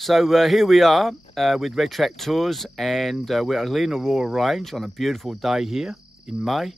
So uh, here we are uh, with Redtrack Tours and uh, we're at Lena Aurora Range on a beautiful day here in May.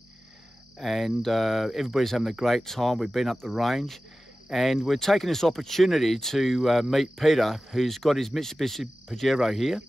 And uh, everybody's having a great time. We've been up the range and we're taking this opportunity to uh, meet Peter, who's got his Mitsubishi Pajero here.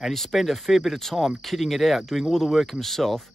And he spent a fair bit of time kitting it out, doing all the work himself.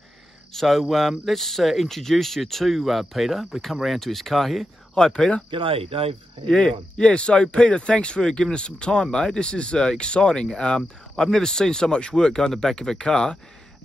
So um, let's uh, introduce you to Peter. We come around to his car here. Hi, Peter. G'day, Dave. yeah, yeah. So, Peter, thanks for giving us some time, mate. This is uh, exciting. Um, I've never seen so much work go in the back of a car,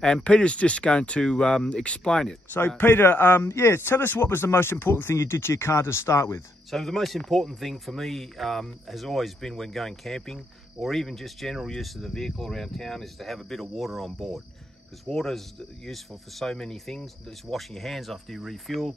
and Peter's just going to um, explain it. So, uh, Peter, um, yeah, tell us what was the most important thing you did to your car to start with. So, the most important thing for me um, has always been when going camping, or even just general use of the vehicle around town, is to have a bit of water on board. Because water is useful for so many things. It's washing your hands after you refuel,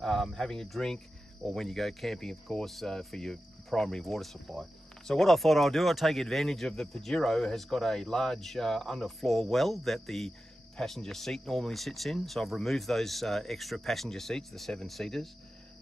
um, having a drink, or when you go camping, of course, uh, for your primary water supply. So what I thought I'll do, I'll take advantage of the Pajero has got a large uh, underfloor well that the passenger seat normally sits in. So I've removed those uh, extra passenger seats, the seven seaters,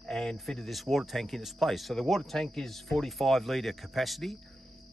and fitted this water tank in its place. So the water tank is 45 litre capacity.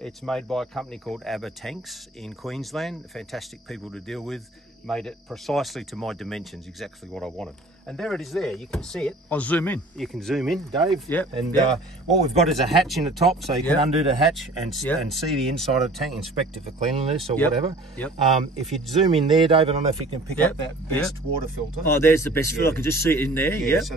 It's made by a company called ABBA Tanks in Queensland. Fantastic people to deal with. Made it precisely to my dimensions, exactly what I wanted. And there it is there, you can see it. I'll zoom in. You can zoom in, Dave. Yep. And yep. Uh, what we've got is a hatch in the top, so you yep. can undo the hatch and, yep. and see the inside of the tank, inspect it for cleanliness or whatever. Yep. Um, if you zoom in there, Dave, I don't know if you can pick up that BEST water filter. Oh, there's the BEST filter. I can just see it in there. Yeah, so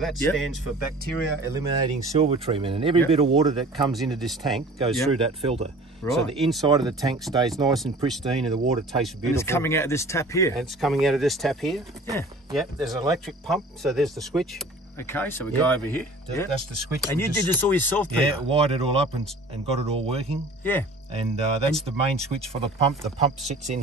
that stands for bacteria eliminating silver treatment. And every bit of water that comes into this tank goes through that filter. Right. So the inside of the tank stays nice and pristine and the water tastes beautiful. And it's coming out of this tap here. And it's coming out of this tap here. Yeah. Yep, there's an electric pump, so there's the switch. Okay, so we yep. go over here. That, That's the switch. And you just, did this all yourself, Peter? Yeah, wired it all up and, and got it all working. Yeah. And uh, that's and the main switch for the pump. The pump sits in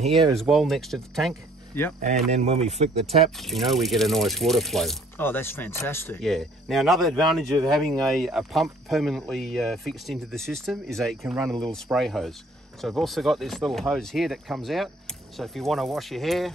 here as well next to the tank. Yep. And then when we flick the taps, you know, we get a nice water flow. Oh, that's fantastic. Yeah. Now, another advantage of having a, a pump permanently uh, fixed into the system is that it can run a little spray hose. So I've also got this little hose here that comes out. So if you want to wash your hair,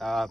uh,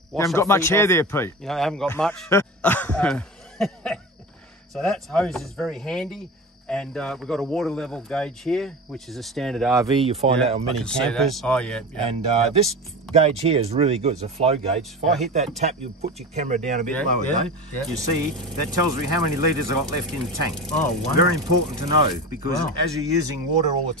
you haven't got much hair off, there, Pete. You know, I haven't got much. uh, so that hose is very handy. And uh, we've got a water level gauge here, which is a standard RV. You find yeah, that on many campers. Oh, yeah. yeah and uh, yep. this gauge here is really good. It's a flow gauge. If I hit that tap, you put your camera down a bit yeah, lower, yeah, yeah. You see, that tells me how many litres I've got left in the tank. Oh, wow. Very important to know because wow. as you're using water all the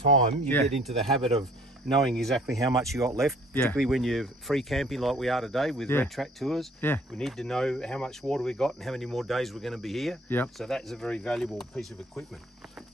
time, you get into the habit of knowing exactly how much you got left, particularly when you're free camping like we are today with Redtrack Tours. Yeah. We need to know how much water we got and how many more days we're going to be here. Yeah. So that's a very valuable piece of equipment.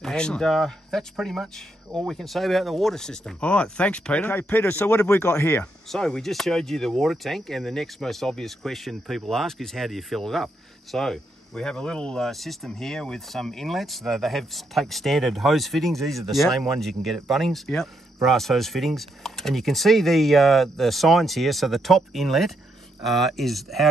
Excellent. And uh, that's pretty much all we can say about the water system. All right, thanks, Peter. Okay, Peter, so what have we got here? So we just showed you the water tank, and the next most obvious question people ask is how do you fill it up? So we have a little uh, system here with some inlets. They, they have take standard hose fittings. These are the yep. same ones you can get at Bunnings. Yep. Brass hose fittings. And you can see the, uh, the signs here. So the top inlet uh, is how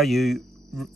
you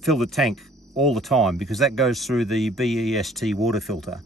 fill the tank all the time because that goes through the BEST water filter.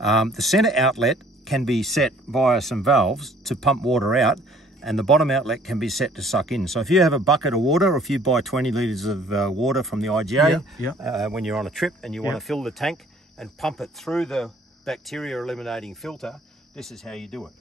Um, the center outlet can be set via some valves to pump water out and the bottom outlet can be set to suck in. So if you have a bucket of water or if you buy 20 litres of uh, water from the IGA yeah, yeah. Uh, when you're on a trip and you yeah. want to fill the tank and pump it through the bacteria eliminating filter, this is how you do it.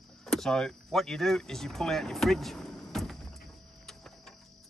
So what you do is you pull out your fridge,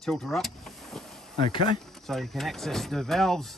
tilt her up. Okay. So you can access the valves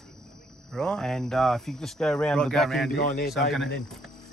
Right. And uh, if you just go around right, the go back around end there, so, Dave, gonna... then,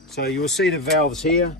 so you will see the valves here.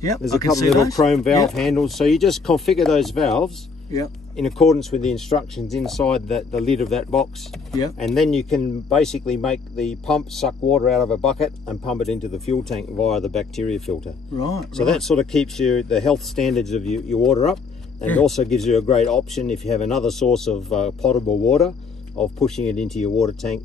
Yep, There's I a couple of little those. chrome valve yep. handles. So you just configure those valves yep. in accordance with the instructions inside that, the lid of that box. Yep. And then you can basically make the pump suck water out of a bucket and pump it into the fuel tank via the bacteria filter. Right. So right. that sort of keeps you the health standards of your, your water up and yeah. also gives you a great option if you have another source of uh, potable water of pushing it into your water tank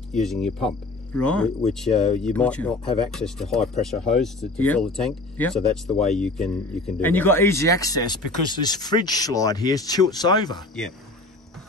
using your pump. Right. Which uh, you gotcha. might not have access to high pressure hose to, to yep. fill the tank. Yep. So that's the way you can you can do. It. And you've got easy access because this fridge slide here tilts over. Yeah.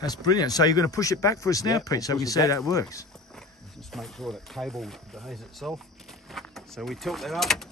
That's brilliant. So you're going to push it back for us now, yep, Pete, I'll so we can it see how that works. Just make sure that cable behaves itself. So we tilt that up,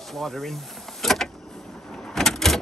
slide her in.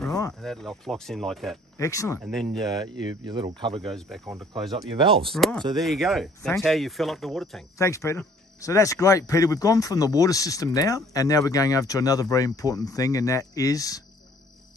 Right. And that lock, locks in like that. Excellent. And then uh, you, your little cover goes back on to close up your valves. Right. So there you go. That's Thanks. how you fill up the water tank. Thanks, Peter. So that's great, Peter. We've gone from the water system now, and now we're going over to another very important thing, and that is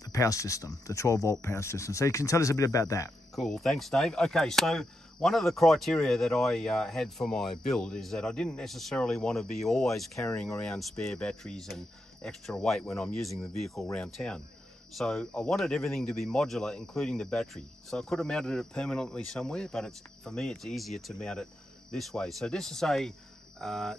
the power system, the 12 volt power system. So you can tell us a bit about that. Cool, thanks Dave. Okay, so one of the criteria that I uh, had for my build is that I didn't necessarily want to be always carrying around spare batteries and extra weight when I'm using the vehicle around town. So I wanted everything to be modular, including the battery. So I could have mounted it permanently somewhere, but it's for me, it's easier to mount it this way. So this is a uh,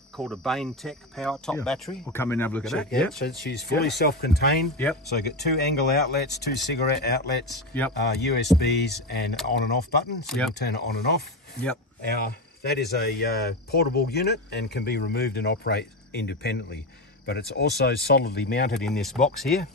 called a Bain Tech Power Top Yeah. Battery. We'll come in and have a look at that. that. Yep. So she's fully self-contained. Yep. So I get two angle outlets, two cigarette outlets, Yep. uh, USBs, and on and off buttons. So Yep. you can turn it on and off. Yep. Our, that is a uh, portable unit and can be removed and operate independently. But it's also solidly mounted in this box here.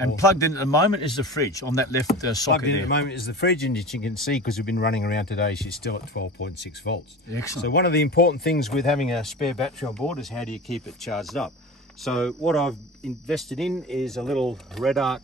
And plugged in at the moment is the fridge on that left uh, Plugged socket in at the moment is the fridge, and as you can see, because we've been running around today, she's still at 12.6 volts. Excellent. So one of the important things with having a spare battery on board is how do you keep it charged up? So what I've invested in is a little Redarc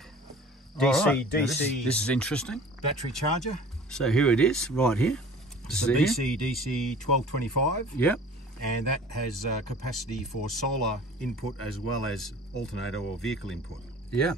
DC right. DC This, this is interesting. battery charger. So here it is, right here. It's This a is it. DC DC 1225, Yep. and that has uh, capacity for solar input as well as alternator or vehicle input. Yeah.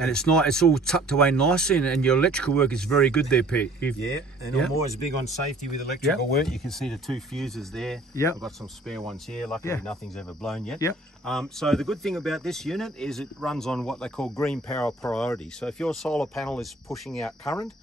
And it's not. It's all tucked away nicely, and, and your electrical work is very good there, Pete. You've, Yeah, and Yeah. I'm always big on safety with electrical work. You can see the two fuses there. Yep. I've got some spare ones here. Luckily, Yeah. nothing's ever blown yet. Yep. Um, so the good thing about this unit is it runs on what they call green power priority. So if your solar panel is pushing out current,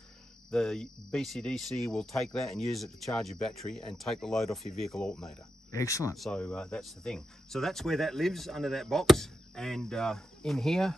the BCDC will take that and use it to charge your battery and take the load off your vehicle alternator. Excellent. So uh, that's the thing. So that's where that lives under that box. And uh, in here,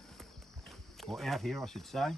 or out here, I should say,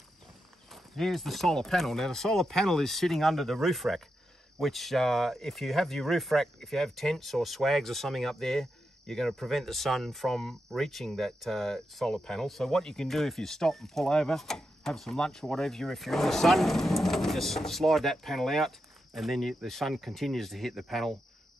here's the solar panel. Now the solar panel is sitting under the roof rack, which uh, if you have your roof rack, if you have tents or swags or something up there, you're going to prevent the sun from reaching that uh, solar panel. So what you can do if you stop and pull over, have some lunch or whatever, you if you're in the sun, just slide that panel out and then you, the sun continues to hit the panel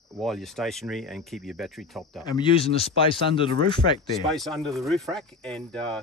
while you're stationary and keep your battery topped up. And we're using the space under the roof rack there. Space under the roof rack and uh,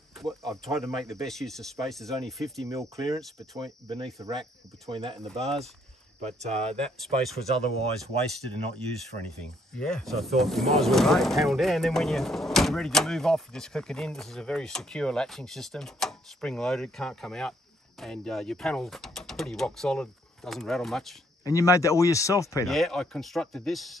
what I've tried to make the best use of space. There's only 50 mil clearance between beneath the rack, between that and the bars. But uh, that space was otherwise wasted and not used for anything. Yeah. So I thought you might as well the panel down. Then when you're ready to move off, you just click it in. This is a very secure latching system, spring loaded, can't come out. And uh, your panel pretty rock solid, doesn't rattle much. And you made that all yourself, Peter. Yeah, I constructed this.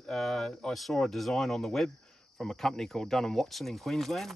Uh, I saw a design on the web from a company called Dunn & Watson in Queensland,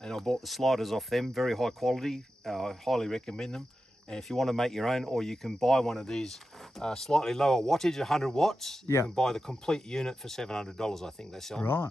and I bought the sliders off them. Very high quality. Uh, I highly recommend them. And if you want to make your own, or you can buy one of these uh, slightly lower wattage, 100 watts. Yeah. You can buy the complete unit for $700, I think they sell. Right.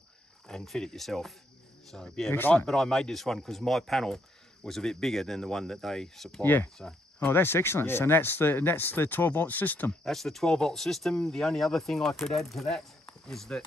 And fit it yourself. So yeah, but I, but I made this one because my panel was a bit bigger than the one that they supplied. Yeah. So. Oh, that's excellent. Yeah. So that's the that's the 12 volt system. That's the 12 volt system. The only other thing I could add to that is that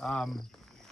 um,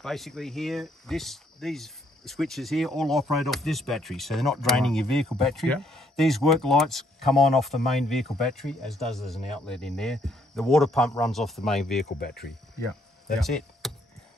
basically here, this these switches here all operate off this battery, so they're not draining your vehicle battery. Yeah. These work lights come on off the main vehicle battery, as does there's an outlet in there. The water pump runs off the main vehicle battery. Yeah. That's it.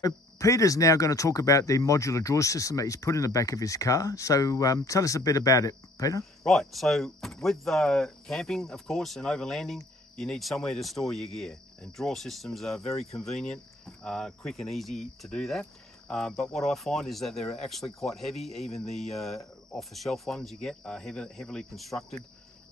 Uh, Peter's now going to talk about the modular drawer system that he's put in the back of his car. So um, tell us a bit about it, Peter. Right, so with uh, camping, of course, and overlanding, you need somewhere to store your gear. And drawer systems are very convenient, uh, quick and easy to do that. Uh, but what I find is that they're actually quite heavy. Even the uh, off-the-shelf ones you get are heavy, heavily constructed.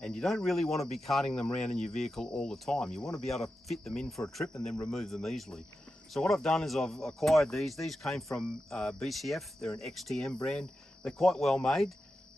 And you don't really want to be carting them around in your vehicle all the time. You want to be able to fit them in for a trip and then remove them easily. So what I've done is I've acquired these. These came from uh, BCF. They're an XTM brand. They're quite well made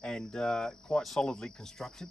and uh, quite solidly constructed.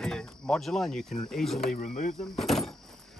They're modular and you can easily remove them.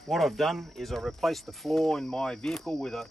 What I've done is I replaced the floor in my vehicle with a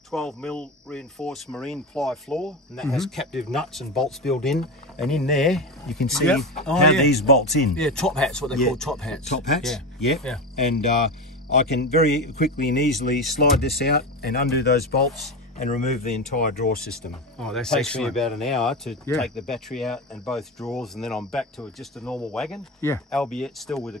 12 mil reinforced marine ply floor and that has captive nuts and bolts built in and in there you can see Yep. Oh, how yeah. these bolts in. Yeah, top hats, what they Yeah. call top hats. Top hats? Yeah. Yeah. Yeah. And uh, I can very quickly and easily slide this out and undo those bolts and remove the entire drawer system. Oh, that's takes excellent. me about an hour to take the battery out and both drawers and then I'm back to just a normal wagon, Yeah, albeit still with a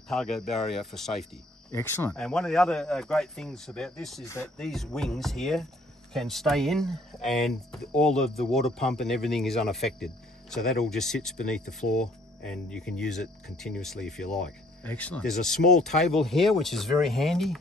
cargo barrier for safety. excellent. And one of the other uh, great things about this is that these wings here can stay in and all of the water pump and everything is unaffected. So that all just sits beneath the floor and you can use it continuously if you like. Excellent. There's a small table here which is very handy.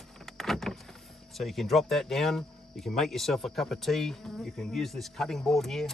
So you can drop that down You can make yourself a cup of tea. You can use this cutting board here.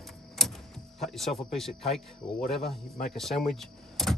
Cut yourself a piece of cake or whatever. You make a sandwich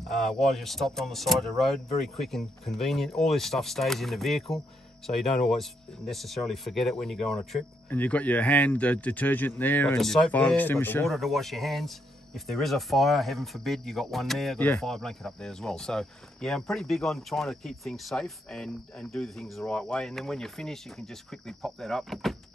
uh, while you're stopped on the side of the road. Very quick and convenient. All this stuff stays in the vehicle, so you don't always necessarily forget it when you go on a trip. And you've got your hand uh, detergent there Got and the soap fire there, got extinguisher. the water to wash your hands. If there is a fire, heaven forbid, you've got one there. Got Yeah. a fire blanket up there as well. So yeah, I'm pretty big on trying to keep things safe and and do things the right way. And then when you're finished, you can just quickly pop that up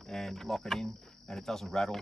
and lock it in, and it doesn't rattle.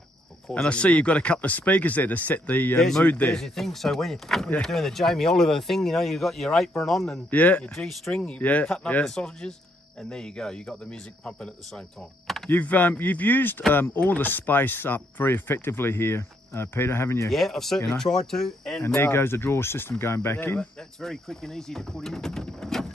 And I see you've got a couple of speakers there to set the uh, mood your, there. There's your thing. So when, you, when you're doing the Jamie Oliver thing, you know, you've got your apron on and Yeah. your G-string, you're Yeah, cutting up yeah. the sausages, and there you go. You got the music pumping at the same time. You've um, you've used um, all the space up very effectively here, uh, Peter, haven't you? Yeah, I've certainly know. tried to. And, And there uh, goes the drawer system going back Yeah, in. that's very quick and easy to put in.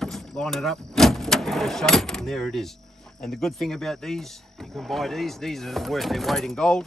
Just line it up, give it a shake, and there it is. And the good thing about these, you can buy these. These are worth their weight in gold.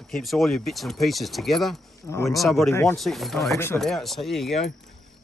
It keeps all your bits and pieces together. Oh, when right, somebody okay. wants it, you Oh, can rip excellent. it out. So here you go.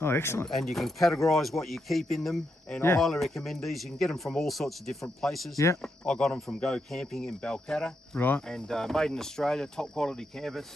Oh, excellent. And you can categorise what you keep in them. And I highly recommend these. You can get them from all sorts of different places. Yeah. I got them from Go Camping in Balcatta Right. and uh, made in Australia, top quality canvas.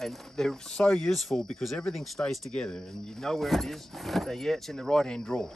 And they're so useful because everything stays together and you know where it is. So yeah, it's in the right hand drawer.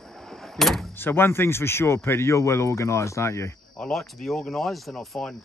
Yeah. So one thing's for sure, Peter, you're well organised, aren't you? I like to be organised and I find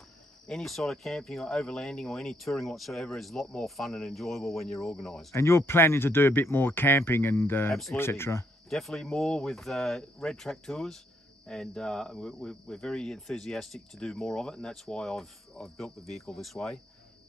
any sort of camping or overlanding or any touring whatsoever is a lot more fun and enjoyable when you're organised. And you're planning to do a bit more camping and uh, etc. Definitely more with uh, Redtrack Tours and uh, we're, we're- very enthusiastic to do more of it and that's why I've, I've built the vehicle this way.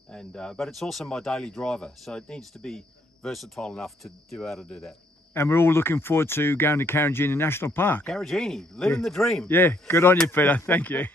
And uh, But it's also my daily driver so it needs to be versatile enough to do how to do that. And we're all looking forward to going to Karijini National Park. Karijini, living the dream. Yeah, good on you, Peter. Thank you.